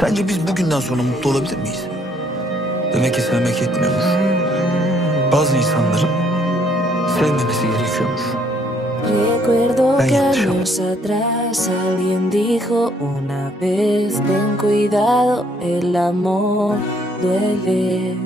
Sence biz bugünden sonra mutlu olabilir miyiz? Demek ki sevmek yetmiyormuş. Bazı insanların sevmemesi gerekiyormuş. Recuerdo que años atrás alguien dijo una vez ten cuidado, el amor duele.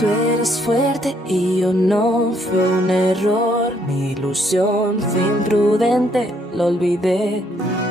Tú eres fuerte y yo no, fue un error, mi ilusión fue imprudente, lo olvidé,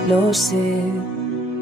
lo sé.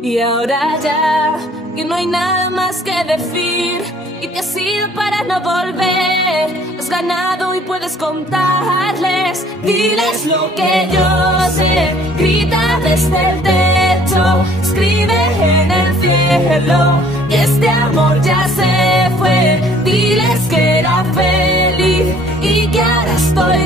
Y ahora ya, que no hay nada más que decir, y te has ido para no volver, has ganado y puedes contarles, diles lo que yo sé, grita desde el techo, escribe en el cielo, que este amor ya se fue, diles que era feliz y que ahora estoy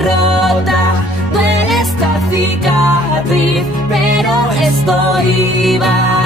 rota, duele esta cicatriz, pero esto iba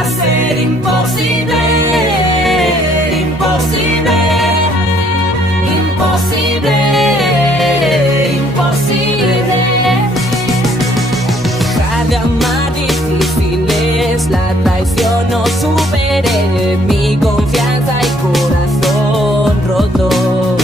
no superé mi confianza y corazón rotos.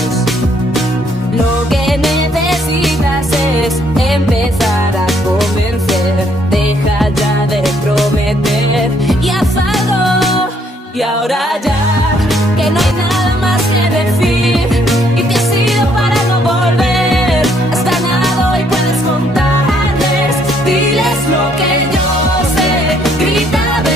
Lo que necesitas es empezar a convencer. Deja ya de prometer y haz algo. Y ahora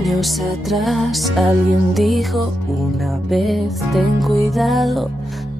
años atrás alguien dijo una vez, ten cuidado,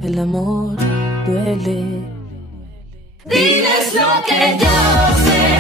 el amor duele. Diles lo que yo sé,